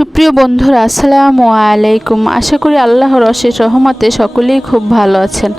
সুপ্রিয় বন্ধুরা, আসসালামু আলাইকুম। আশা করি আল্লাহর অশেষ রহমতে সকলেই খুব ভালো আছেন।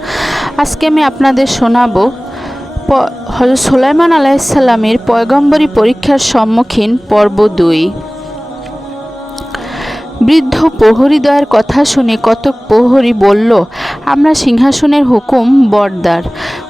আজকে আমি আপনাদের শোনাবো হজরত সুলাইমান আলাইসাল্লামের পয়গম্বরী পরীক্ষার সম্মুখীন পর্ব দুই। বৃদ্ধ প্রহরীদ্বয়ের কথা শুনে কতক প্রহরী বলল, আমরা সিংহাসনের হুকুম বরদার।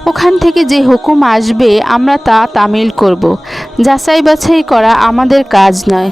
ওখান থেকে যে হুকুম আসবে, আমরা তা তামিল করব। যাচাই বাছাই করা আমাদের কাজ নয়।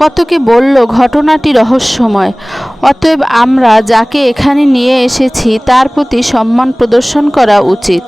কতকে বলল, ঘটনাটি রহস্যময়। অতএব আমরা যাকে এখানে নিয়ে এসেছি, তার প্রতি সম্মান প্রদর্শন করা উচিত।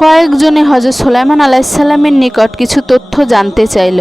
কয়েকজনে হজরত সোলাইমান আলাইসাল্লামের নিকট কিছু তথ্য জানতে চাইল।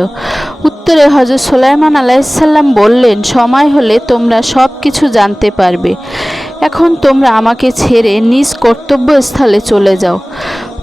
উত্তরে হজরত সোলাইমান আলাইসাল্লাম বললেন, সময় হলে তোমরা সব কিছু জানতে পারবে। এখন তোমরা আমাকে ছেড়ে নিজ কর্তব্যস্থলে চলে যাও।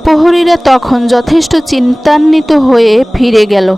প্রহরীরা তখন যথেষ্ট চিন্তান্বিত হয়ে ফিরে গেল।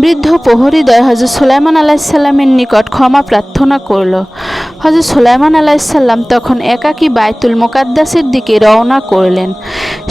বৃদ্ধ প্রহরীদ্বয় হজরত সুলাইমান আলাইসাল্লামের নিকট ক্ষমা প্রার্থনা করল। হজরত সুলাইমান আলাইসাল্লাম তখন একাকী বায়তুল মোকাদ্দাসের দিকে রওনা করলেন।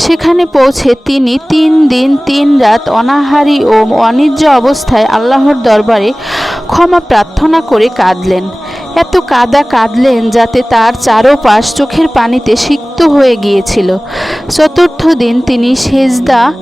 সেখানে পৌঁছে তিনি তিন দিন, তিন রাত অনাহারী ও অনিদ্রা অবস্থায় আল্লাহর দরবারে ক্ষমা প্রার্থনা করে কাঁদলেন। এত কাদা কাঁদলেন যাতে তার চারোপাশ চোখের পানিতে সিক্ত হয়ে গিয়েছিল। চতুর্থ দিন তিনি সেজদা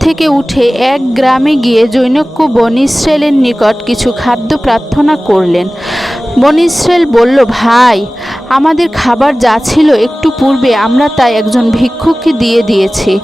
থেকে উঠে এক গ্রামে গিয়ে জৈনক্য বন ইসরায়েলের নিকট কিছু খাদ্য প্রার্থনা করলেন। বন ইসরায়েল বলল, ভাই, আমাদের খাবার যা ছিল একটু পূর্বে আমরা তাই একজন ভিক্ষুককে দিয়ে দিয়েছি।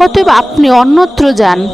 অতএব আপনি অন্যত্র যান।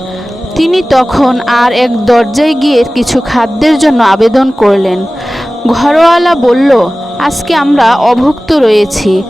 তিনি তখন আর এক দরজায় গিয়ে কিছু খাদ্যের জন্য আবেদন করলেন। ঘরওয়ালা বলল, আজকে আমরা অভুক্ত রয়েছি।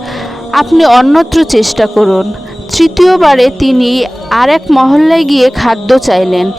আপনি অন্যত্র চেষ্টা করুন। তৃতীয়বারে তিনি আর এক মহল্লায় গিয়ে খাদ্য চাইলেন।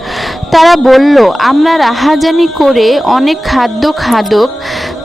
তারা বলল, আমরা রাহাজানি করে অনেক খাদ্য, খাদক,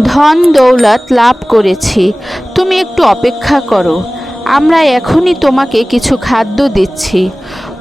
ধন, দৌলত লাভ করেছি। তুমি একটু অপেক্ষা করো। আমরা এখনই তোমাকে কিছু খাদ্য দিচ্ছি।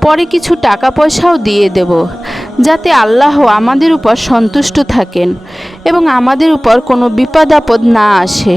পরে কিছু টাকা পয়সাও দিয়ে দেব। যাতে আল্লাহ আমাদের উপর সন্তুষ্ট থাকেন এবং আমাদের উপর কোনো বিপদ আপদ না আসে।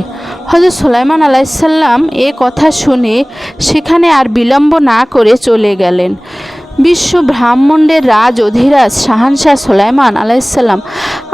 হজরত সুলাইমান আলাইসাল্লাম এ কথা শুনে সেখানে আর বিলম্ব না করে চলে গেলেন। বিশ্ব ব্রাহ্মণ্ডের রাজ অধিরাজ শাহানশাহ সোলাইমান আলাইসাল্লাম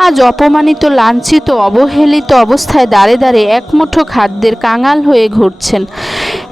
আজ অপমানিত, লাঞ্ছিত, অবহেলিত অবস্থায় দাঁড়ে দাঁড়ে একমুঠো খাদ্যের কাঙাল হয়ে ঘুরছেন।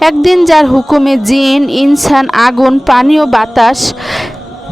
একদিন যার হুকুমে জিন, ইনসান, আগুন, পানি ও বাতাস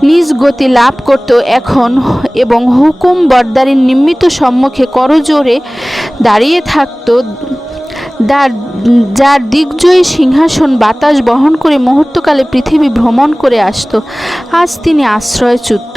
নিজ গতি লাভ করত এখন এবং হুকুম বরদারির নিমিত্ত সম্মুখে করজোরে দাঁড়িয়ে থাকত যার যার দিগ্জয়ী সিংহাসন বাতাস বহন করে মুহূর্তকালে পৃথিবী ভ্রমণ করে আসতো। আজ তিনি আশ্রয়চ্যুত।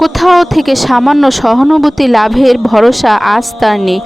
কোথাও থেকে সামান্য সহানুভূতি লাভের ভরসা আজ তার নেই।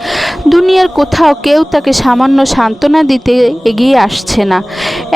দুনিয়ার কোথাও কেউ তাকে সামান্য সান্ত্বনা দিতে এগিয়ে আসছে না।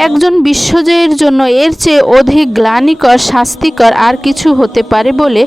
একজন বিশ্বজয়ের জন্য এর চেয়ে অধিক গ্লানিকর, শাস্তিকর আর কিছু হতে পারে বলে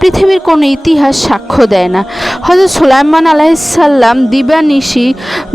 পৃথিবীর কোনো ইতিহাস সাক্ষ্য দেয় না। হজরত সুলাইমান আলাইসাল্লাম দিবানিশি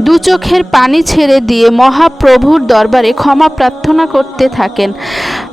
দু চোখের পানি ছেড়ে দিয়ে মহাপ্রভুর দরবারে ক্ষমা প্রার্থনা করতে থাকেন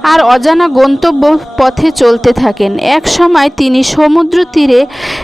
আর অজানা গন্তব্য পথে চলতে থাকেন। এক সময় তিনি সমুদ্র তীরে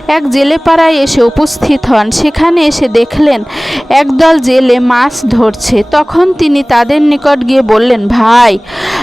এক জেলেপাড়ায় এসে উপস্থিত হন। সেখানে এসে দেখলেন, একদল জেলে মাছ ধরছে। তখন তিনি তাদের নিকট গিয়ে বললেন, ভাই,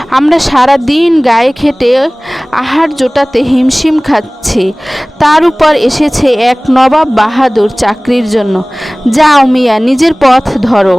আমরা সারা দিন গায়ে খেটে আহার জোটাতে হিমশিম খাচ্ছি। তার উপর এসেছে এক নবাব বাহাদুর চাকরির জন্য। যাও মিয়া, নিজের পথ ধরো।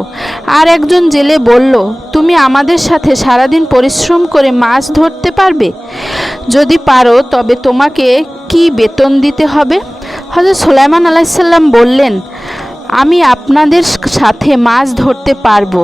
আর একজন জেলে বলল, তুমি আমাদের সাথে সারাদিন পরিশ্রম করে মাছ ধরতে পারবে? যদি পারো, তবে তোমাকে কি বেতন দিতে হবে? হজরত সুলাইমান আলাইসাল্লাম বললেন আমি আপনাদের সাথে মাছ ধরতে পারব,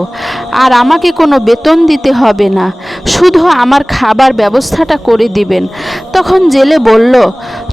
আর আমাকে কোনো বেতন দিতে হবে না। শুধু আমার খাবার ব্যবস্থাটা করে দিবেন। তখন জেলে বলল,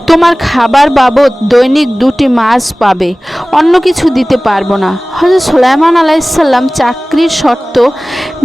তোমার খাবার বাবদ দৈনিক দুটি মাছ পাবে, অন্য কিছু দিতে পারব না। হজরত সুলাইমান আলাইসাল্লাম চাকরির শর্ত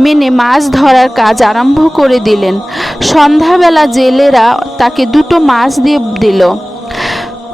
মেনে মাছ ধরার কাজ আরম্ভ করে দিলেন। সন্ধ্যাবেলা জেলেরা তাকে দুটো মাছ দিয়ে দিল।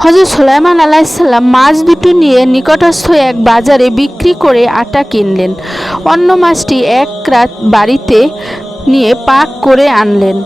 হজরত সুলাইমান আলাইসাল্লাম মাছ দুটো নিয়ে নিকটস্থ এক বাজারে বিক্রি করে আটা কিনলেন। অন্য মাছটি এক রাত বাড়িতে নিয়ে পাক করে আনলেন।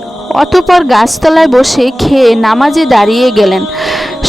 অতপর গাছতলায় বসে খেয়ে নামাজে দাঁড়িয়ে গেলেন।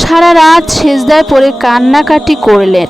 সারা রাত সেজদায় পড়ে কান্নাকাটি করলেন।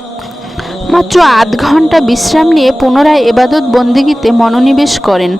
মাত্র আধ ঘণ্টা বিশ্রাম নিয়ে পুনরায় এবাদত বন্দিগিতে মনোনিবেশ করেন।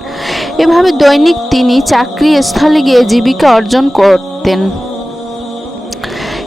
এভাবে দৈনিক তিনি চাকরি স্থলে গিয়ে জীবিকা অর্জন করতেন।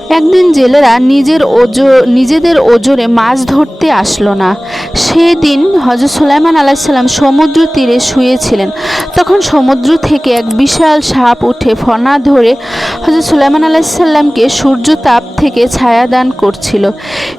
একদিন জেলেরা নিজের ওজো, নিজেদের ওজোরে মাছ ধরতে আসলো না। সেদিন হজরত সুলাইমান আলাইসাল্লাম সমুদ্র তীরে শুয়েছিলেন। তখন সমুদ্র থেকে এক বিশাল সাপ উঠে ফনা ধরে হজরত সুলাইমান আলাইসাল্লামকে সূর্য তাপ থেকে ছায়া দান করছিল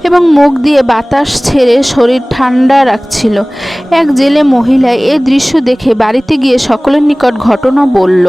এবং মুখ দিয়ে বাতাস ছেড়ে শরীর ঠান্ডা রাখছিল। এক জেলে মহিলা এ দৃশ্য দেখে বাড়িতে গিয়ে সকলের নিকট ঘটনা বলল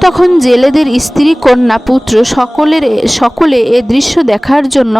তখন জেলেদের স্ত্রী, কন্যা, পুত্র সকলের সকলে এ দৃশ্য দেখার জন্য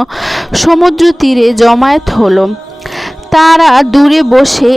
সমুদ্র তীরে জমায়েত হলো। তারা দূরে বসে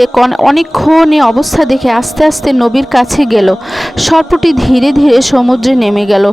অনেকক্ষণ এ অবস্থা দেখে আস্তে আস্তে নবীর কাছে গেল। সর্পটি ধীরে ধীরে সমুদ্রে নেমে গেল।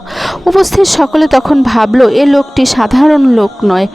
উপস্থিত সকলে তখন ভাবলো, এ লোকটি সাধারণ লোক নয়।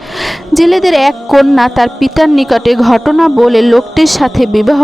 জেলেদের এক কন্যা তার পিতার নিকটে ঘটনা বলে লোকটির সাথে বিবাহ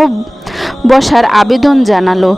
বসার আবেদন জানালো।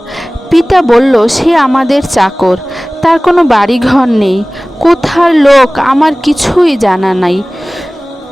পিতা বলল, সে আমাদের চাকর। তার কোনো বাড়িঘর নেই। কোথার লোক আমার কিছুই জানা নাই।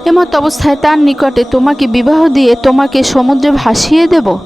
এমত অবস্থায় তার নিকটে তোমাকে বিবাহ দিয়ে তোমাকে সমুদ্রে ভাসিয়ে দেব?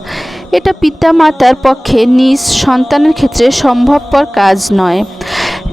এটা পিতা মাতার পক্ষে নিজ সন্তানের ক্ষেত্রে সম্ভবপর কাজ নয়।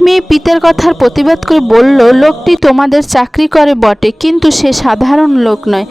মেয়ে পিতার কথার প্রতিবাদ করে বলল, লোকটি তোমাদের চাকরি করে বটে, কিন্তু সে সাধারণ লোক নয়।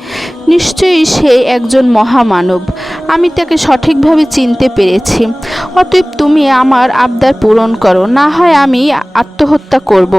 নিশ্চয়ই সে একজন মহামানব। আমি তাকে সঠিকভাবে চিনতে পেরেছি। অতএব তুমি আমার আবদার পূরণ করো। না হয় আমি আত্মহত্যা করব।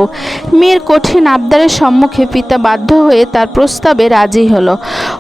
মেয়ের কঠিন আবদারের সম্মুখে পিতা বাধ্য হয়ে তার প্রস্তাবে রাজি হলো।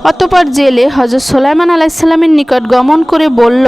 অতপর জেলে হজরত সোলাইমান আলাইসাল্লামের নিকট গমন করে বলল,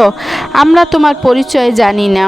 আমরা তোমার পরিচয় জানি না।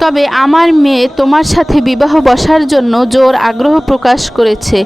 তবে আমার মেয়ে তোমার সাথে বিবাহ বসার জন্য জোর আগ্রহ প্রকাশ করেছে।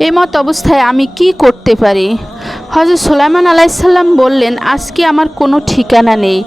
এমত অবস্থায় আমি কি করতে পারি? হজরত সোলাইমান আলাইসাল্লাম বললেন, আজকে আমার কোনো ঠিকানা নেই।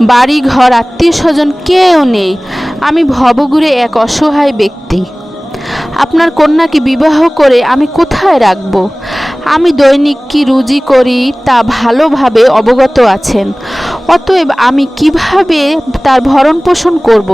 বাড়ি ঘর আত্মীয় স্বজন কেউ নেই। আমি ভবঘুরে এক অসহায় ব্যক্তি। আপনার কন্যাকে বিবাহ করে আমি কোথায় রাখব? আমি দৈনিক কি রুজি করি তা ভালোভাবে অবগত আছেন। অতএব আমি কীভাবে তার ভরণ পোষণ করব,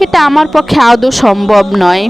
এটা আমার পক্ষে আদৌ সম্ভব নয়।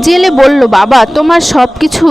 জেলে বলল, বাবা, তোমার সব কিছু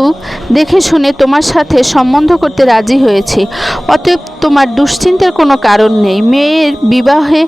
দেখে শুনে তোমার সাথে সম্বন্ধ করতে রাজি হয়েছে। অতএব তোমার দুশ্চিন্তার কোনো কারণ নেই। মেয়ের বিবাহে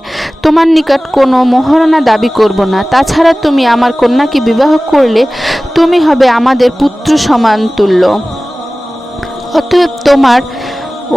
তোমার নিকট কোনো মোহরণা দাবি করব না। তাছাড়া তুমি আমার কন্যাকে বিবাহ করলে তুমি হবে আমাদের পুত্র সমান তুল্য অতএব তোমার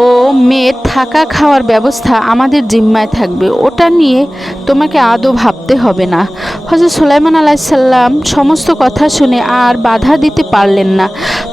ও মেয়ের থাকা খাওয়ার ব্যবস্থা আমাদের জিম্মায় থাকবে। ওটা নিয়ে তোমাকে আদৌ ভাবতে হবে না। হজরত সুলাইমান আলাইসাল্লাম সমস্ত কথা শুনে আর বাধা দিতে পারলেন না।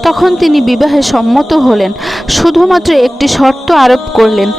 তখন তিনি বিবাহে সম্মত হলেন। শুধুমাত্র একটি শর্ত আরোপ করলেন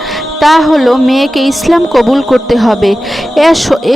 তা হলো মেয়েকে ইসলাম কবুল করতে হবে।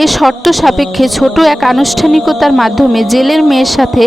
এ শর্ত সাপেক্ষে ছোট এক আনুষ্ঠানিকতার মাধ্যমে জেলের মেয়ের সাথে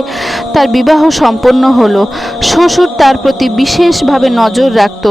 তার বিবাহ সম্পন্ন হলো। শ্বশুর তার প্রতি বিশেষভাবে নজর রাখত।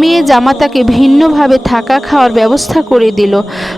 মেয়ে জামাতাকে ভিন্নভাবে থাকা খাওয়ার ব্যবস্থা করে দিল।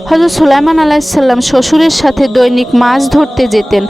হজরত সুলাইমান আলাইসাল্লাম শ্বশুরের সাথে দৈনিক মাছ ধরতে যেতেন।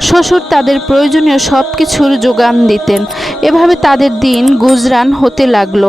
শ্বশুর তাদের প্রয়োজনীয় সব কিছুর যোগান দিতেন। এভাবে তাদের দিন গুজরান হতে লাগল।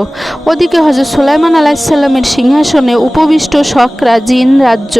ওদিকে হজরত সুলাইমান আলাইসাল্লামের সিংহাসনে উপবিষ্ট শকরা জিন রাজ্য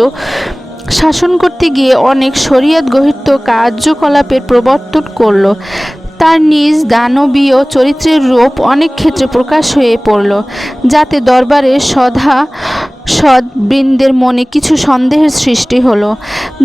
শাসন করতে গিয়ে অনেক শরিয়ত গহিত কার্যকলাপের প্রবর্তন করল। তার নিজ দানবীয় চরিত্রের রূপ অনেক ক্ষেত্রে প্রকাশ হয়ে পড়ল, যাতে দরবারে সদা সৎ বৃন্দের মনে কিছু সন্দেহের সৃষ্টি হলো।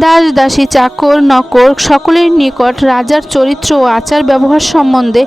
দাস, দাসী, চাকর, নকর সকলের নিকট রাজার চরিত্র ও আচার ব্যবহার সম্বন্ধে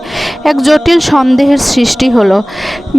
এক জটিল সন্দেহের সৃষ্টি হলো।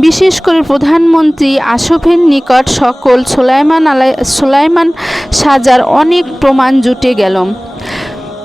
বিশেষ করে প্রধানমন্ত্রী আশফের নিকট সকল সোলাইমান আলাই, সোলাইমান সাজার অনেক প্রমাণ জুটে গেল।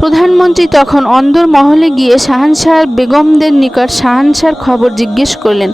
প্রধানমন্ত্রী তখন অন্দর মহলে গিয়ে শাহানশাহ বেগমদের নিকট শাহানশাহ খবর জিজ্ঞেস করলেন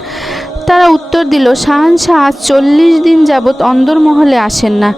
তারা উত্তর দিল শাহানশাহ আজ চল্লিশ দিন যাবৎ অন্দরমহলে আসেন না।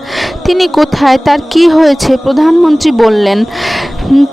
তিনি কোথায়? তার কি হয়েছে? প্রধানমন্ত্রী বললেন,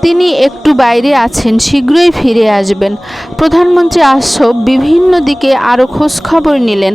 তিনি একটু বাইরে আছেন, শীঘ্রই ফিরে আসবেন। প্রধানমন্ত্রী আশফ বিভিন্ন দিকে আরও খোঁজখবর নিলেন।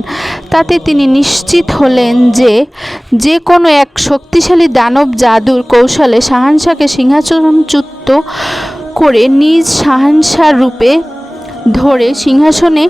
তাতে তিনি নিশ্চিত হলেন যে যে কোনো এক শক্তিশালী দানব জাদুর কৌশলে শাহানশাহকে সিংহাসনচ্যুত করে নিজ শাহানশাহ রূপে ধরে সিংহাসনে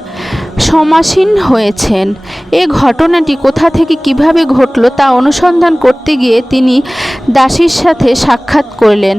সমাসীন হয়েছেন। এ ঘটনাটি কোথা থেকে কীভাবে ঘটলো তা অনুসন্ধান করতে গিয়ে তিনি দাসীর সাথে সাক্ষাৎ করলেন,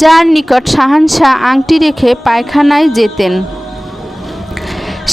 যার নিকট শাহানশাহ আংটি রেখে পায়খানায় যেতেন।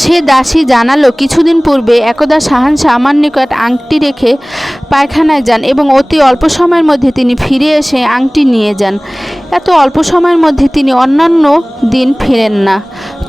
সে দাসী জানালো, কিছুদিন পূর্বে একদা শাহানশাহ আমার নিকট আংটি রেখে পায়খানায় যান এবং অতি অল্প সময়ের মধ্যে তিনি ফিরে এসে আংটি নিয়ে যান। এত অল্প সময়ের মধ্যে তিনি অন্যান্য দিন ফিরেন না।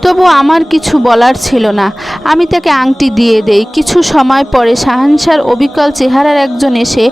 তবু আমার কিছু বলার ছিল না। আমি তাকে আংটি দিয়ে দেই। কিছু সময় পরে শাহানশার অবিকল চেহারার একজন এসে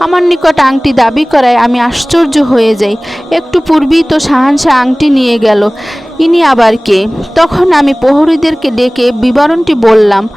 আমার নিকট আংটি দাবি করায় আমি আশ্চর্য হয়ে যাই। একটু পূর্বেই তো শাহানশাহ আংটি নিয়ে গেল। ইনি আবার কে? তখন আমি প্রহরীদেরকে ডেকে বিবরণটি বললাম।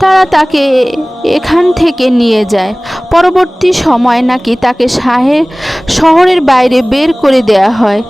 তারা তাকে এখান থেকে নিয়ে যায়। পরবর্তী সময় নাকি তাকে শাহে শহরের বাইরে বের করে দেয়া হয়।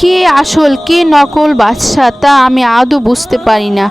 কে আসল কে নকল বাদশাহ তা আমি আদৌ বুঝতে পারি না।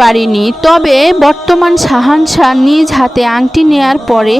পারিনি। তবে বর্তমান শাহানশাহ নিজ হাতে আংটি নেয়ার পরে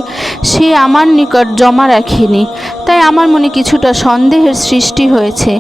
সে আমার নিকট জমা রাখেনি। তাই আমার মনে কিছুটা সন্দেহের সৃষ্টি হয়েছে।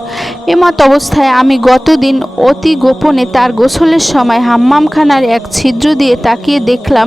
এমত অবস্থায় আমি গতদিন অতি গোপনে তার গোসলের সময় হাম্মামখানার এক ছিদ্র দিয়ে তাকিয়ে দেখলাম,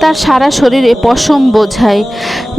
তার সারা শরীরে পশম বোঝায়,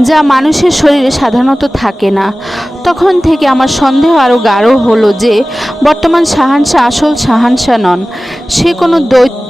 যা মানুষের শরীরে সাধারণত থাকে না। তখন থেকে আমার সন্দেহ আরও গাঢ় হলো যে বর্তমান শাহানশাহ আসল শাহানশাহ নন। সে কোনো দৈত্য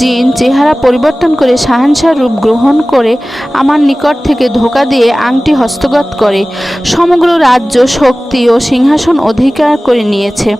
জিন চেহারা পরিবর্তন করে শাহানশাহ রূপ গ্রহণ করে আমার নিকট থেকে ধোকা দিয়ে আংটি হস্তগত করে। সমগ্র রাজ্য শক্তি ও সিংহাসন অধিকার করে নিয়েছে।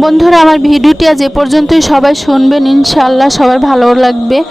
বন্ধুরা, আমার ভিডিওটি আজ এ পর্যন্তই। সবাই শুনবেন, ইনশাআল্লাহ সবার ভালো লাগবে।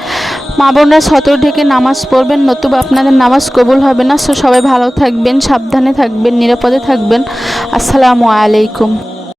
মা বোনরা সতর ঢেকে নামাজ পড়বেন, নতুবা আপনাদের নামাজ কবুল হবে না। সো সবাই ভালো থাকবেন, সাবধানে থাকবেন, নিরাপদে থাকবেন। আসসালামু আলাইকুম।